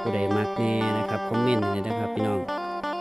ผู้ใดมักแน่นะครับคอมเมนต์เลยนะครับพี่น้อง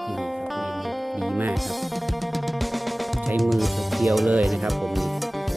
นี่ครับดีมากครับ ใช้มือเพียวเลยนะครับ ผมนี่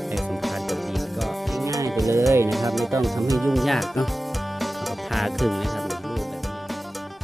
แต่สัมผัสกับดินก็ง่ายไปเลยนะครับ ไม่ต้องทำให้ยุ่งยากเนาะแล้วก็พาครึ่งนะครับรูปแบบนี้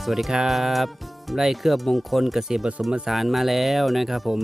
สวัสดีครับไล่เครือบมงคลเกษตรผสมผสานมาแล้วนะครับ ผม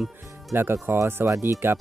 แล้วก็ขอสวัสดีกับ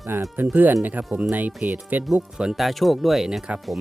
เพื่อนๆนะครับ ผมในเพจ Facebook สวนตาโชคด้วยนะครับ ผม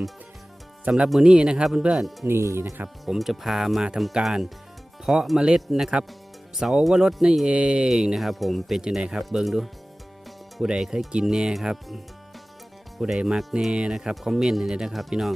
สำหรับมือนี้นะครับเพื่อนๆนี่นะครับ ผมจะพามาทำการ เพาะเมล็ดนะครับ เสาวรสนี่เองนะครับ ผมเป็นยังไงครับเบิ่งดู ผู้ใดเคยกินแน่ครับ ผู้ใดมักแน่นะครับคอมเมนต์เลยนะครับ พี่น้อง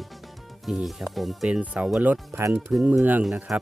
นี่ครับผมเป็นเสาวรสพันธุ์พื้นเมืองนะครับ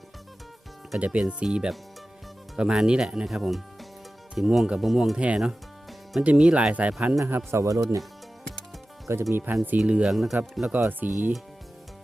ก็จะเป็นสีแบบประมาณนี้แหละนะครับ ผมสีม่วงกับม่วงแท้เนาะมันจะมีหลายสายพันธุ์นะครับเสาวรสเนี่ยก็จะมีพันธุ์สีเหลืองนะครับ แล้วก็สี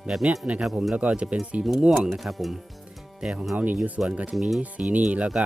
แบบเนี้ยนะครับผมแล้วก็จะเป็นสีม่วงๆนะครับผมแต่ของเขานี่ยูสวนก็จะมีสีนี่แล้วก็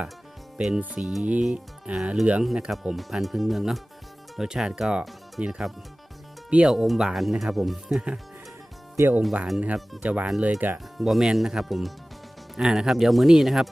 เป็นสีอ่าเหลืองนะครับผมพันธุ์พื้นเมืองเนาะรสชาติก็นี่นะครับ เปรี้ยวอมหวานนะครับผมเปรี้ยวอมหวานนะครับจะหวานเลยกับบอแมนนะครับผมอ่านะครับเดี๋ยวมื้อนี้นะครับ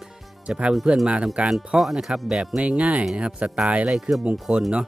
จะพาเพื่อนๆมาทำการเพาะนะครับแบบง่ายๆนะครับสไตล์ไล่เครือบมงคลเนาะ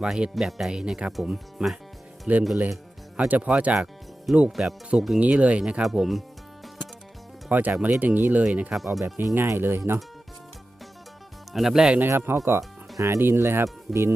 ว่าเฮ็ดแบบใดนะครับผมมาเริ่มกันเลยเขาจะเพาะจาก ลูกแบบสุกอย่างนี้เลยนะครับ ผมพาะจากเมล็ดอย่างนี้เลยนะครับ เอาแบบง่ายๆเลยเนาะอันดับแรกนะครับเขาก็หาดินเลยครับ ดิน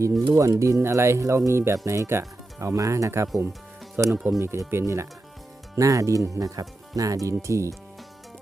ดินล้วนดินอะไร เรามีแบบไหนก็เอามานะครับ ผมส่วนของผมนี่ก็จะเป็นนี่แหละหน้าดินนะครับ หน้าดินที่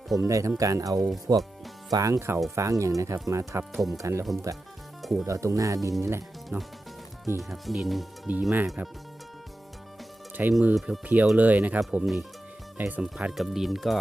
ผมได้ทำการเอาพวกฟางเข่าฟางอย่างนะครับ มาทับถมกันแล้วผมก็ขูดเอาตรงหน้าดินนี่แหละเนาะนี่ครับดินดีมากครับ ช้มือเพียวๆเลยนะครับ ผมนี่ได้สัมผัสกับดินก็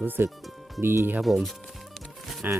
รู้สึกดีครับผมอะ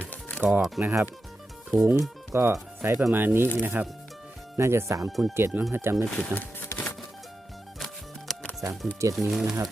กอกนะครับ ถุงก็ไซส์ประมาณนี้นะครับ น่าจะ3คูณ7มั้งถ้าจำไม่ผิดเนาะ3คูณ7นิ้วนะครับ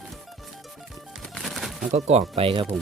แล้วก็กอกไปครับผม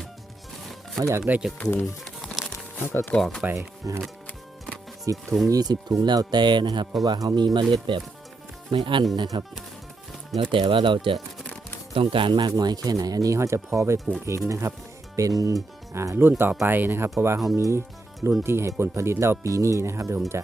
เขาอยากได้จากถุงเขาก็กอกไปนะครับ10ถุง20ถุงแล้วแต่นะครับ เพราะว่าเขามีเมล็ดแบบไม่อั้นนะครับ แล้วแต่ว่าเราจะต้องการมากน้อยแค่ไหน อันนี้เขาจะพาะไปปลูกเองนะครับ เป็นรุ่นต่อไปนะครับ เพราะว่าเขามีรุ่นที่ให้ผลผลิตแล้วปีนี้นะครับเดี๋ยวผมจะ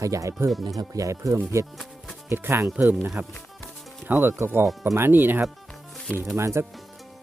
ขยายเพิ่มนะครับ ขยายเพิ่มเฮ็ดเฮ็ดข้างเพิ่มนะครับเขาก็กรอกประมาณนี้นะครับนี่ประมาณสัก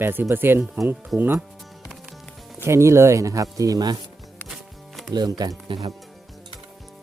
80%ของถุงเนาะแค่นี้เลยนะครับที่มาเริ่มกันนะครับ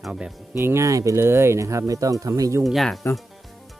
เอาแบบง่าย ๆไปเลยนะครับ ไม่ต้องทำให้ยุ่งยากเนาะ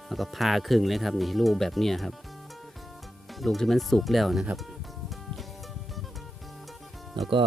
แล้วก็พาครึ่งเลยครับนี่ลูกแบบเนี้ยครับ ลูกที่มันสุกแล้วนะครับ แล้วก็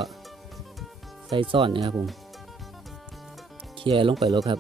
ใส่ซ่อนนะครับผมเคลียร์ลงไปแล้วครับ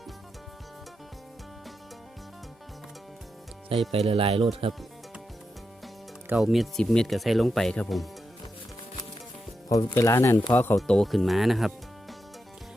ใส่ไปละลายโลดครับเก้าเม็ดสิบเม็ดก็ใส่ลงไปครับผมพอเวลานั้นพอเขาโตขึ้นมานะครับ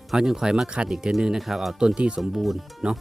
เขาจึงคอยมาคัดอีกเทีนึงนะครับ เอาต้นที่สมบูรณ์เนาะ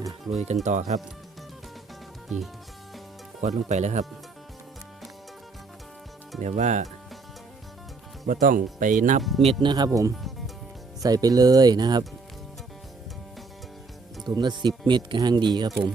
อะลุยกันต่อครับ นี่คดลงไปแล้วครับเดี๋ยวว่าว่าต้องไปนับเม็ดนะครับผมใส่ไปเลยนะครับตุ่มละสิบเม็ดก็ห้างดีครับผม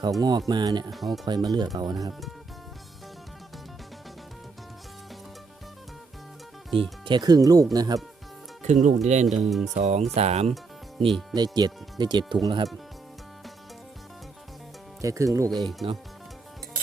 เขางอกมาเนี่ยเขาคอยมาเลือกเอานะครับนี่แค่ครึ่งลูกนะครับ ครึ่งลูกได้หนึ่งสองสาม นี่ได้เจ็ดได้เจ็ดถุงแล้วครับแค่ครึ่งลูกเองเนาะ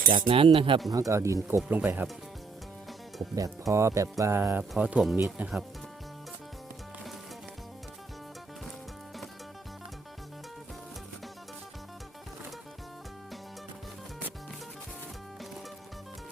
จากนั้นนะครับเราก็เอาดินกบลงไปครับกบแบบพอแบบว่าพอถ่วมมิดนะครับ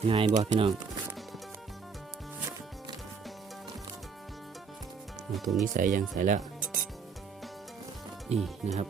ง่ายบ่พี่น้องตรงนี้ใส่ยังใส่แล้ว นี่นะครับ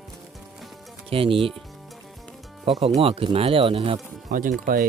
แค่นี้พอเขางอกขึ้นมาแล้วนะครับเขาจึงค่อย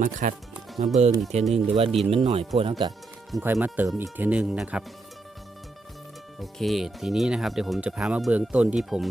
มาคัดมาเบิงอีกเทีนึงหรือว่าดินมันหน่อยโพดเท่ากับจึงค่อยมาเติมอีกเทีนึงนะครับโอเค ทีนี้นะครับเดี๋ยวผมจะพามาเบิงต้นที่ผม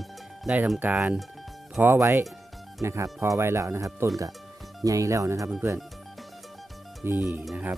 ได้ทำการเพาะไว้นะครับเพาะไว้แล้วนะครับต้นกับใหญ่แล้วนะครับเพื่อนๆนี่นะครับ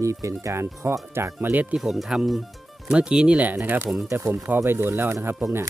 นี่เป็นการเพาะจากเมล็ดที่ผมทำ เมื่อกี้นี่แหละนะครับ ผมแต่ผมพาะไปโดนแล้วนะครับ พวกเนี้ย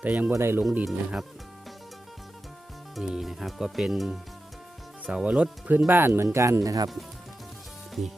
แต่ยังบ่ได้ลงดินนะครับ นี่นะครับก็เป็นเสาวรสพื้นบ้านเหมือนกันนะครับนี่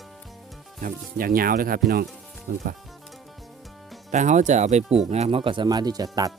ครับอย่างยาวเลยครับพี่น้องเบิ่งปะถ้าเขาจะเอาไปปลูกนะเขาก็สามารถที่จะตัด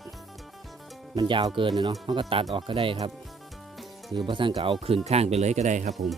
มันยาวเกินนะเนาะเขาก็ตัดออกก็ได้ครับหรือบางท่านก็เอาคืนข้างไปเลยก็ได้ครับผม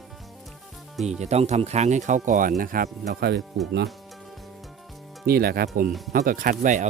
นี่จะต้องทำค้างให้เขาก่อนนะครับ เราค่อยไปปลูกเนาะ นี่แหละครับ ผมเขาก็คัดไว้เอา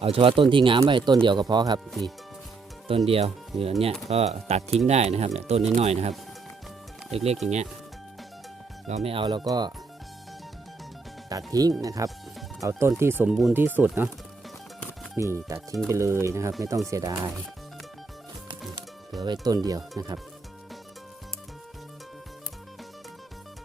เอาเฉพาะต้นที่งามไว้ต้นเดียวก็พอครับนี่ต้นเดียวหรืออันเนี้ยก็ตัดทิ้งได้นะครับเนี่ยต้นน้อยๆนะครับ เล็กๆอย่างเงี้ย เราไม่เอาเราก็ตัดทิ้งนะครับ เอาต้นที่สมบูรณ์ที่สุดเนาะนี่ตัดทิ้งไปเลยนะครับ ไม่ต้องเสียดายเหลือไว้ต้นเดียวนะครับ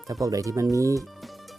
ถ้าพวกใดที่มันมี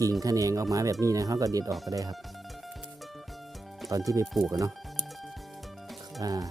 กิ่งแขนงออกมาแบบนี้นะเขาก็เด็ดออกก็ได้ครับ ตอนที่ไปปลูกเนาะ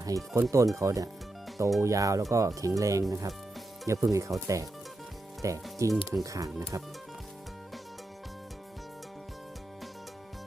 ให้ค้นต้นเขาเนี่ยโตยาวแล้วก็แข็งแรงนะครับอย่าเพิ่งให้เขาแตกแตกจริงข้างๆนะครับ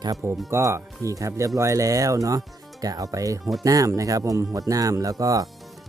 ครับผมก็นี่ครับเรียบร้อยแล้วเนาะก็เอาไปหดน้ำนะครับ ผมหดน้ำแล้วก็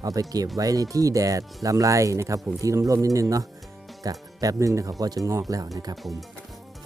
เอาไปเก็บไว้ในที่แดดลำไรนะครับ ผมที่ร่มๆนิดนึงเนาะกะแป๊บนึงนะครับก็จะงอกแล้วนะครับผม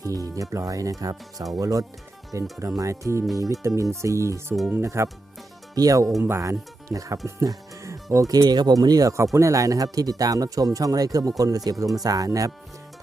นี่เรียบร้อยนะครับ เสาวรสเป็นผลไม้ที่มีวิตามินซีสูงนะครับ เปรี้ยวอมหวานนะครับ โอเคครับผมวันนี้ก็ขอบคุณหลายๆนะครับ ที่ติดตามรับชมช่องไร่เครื่องมงคลเกษตรผสมผสานนะครับ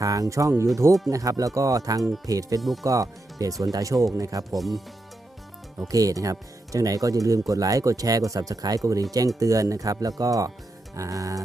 ทางช่อง YouTube นะครับ แล้วก็ทางเพจ Facebook ก็เพจสวนตาโชคนะครับ ผมโอเคนะครับจังไหนก็อย่าลืมกดไลค์กดแชร์กด Subscribe กดกระดิ่งแจ้งเตือนนะครับ แล้วก็อ่า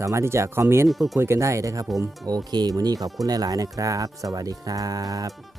สามารถที่จะคอมเมนต์พูดคุยกันได้นะครับผม โอเควันนี้ขอบคุณหลาย ๆ นะครับ สวัสดีครับ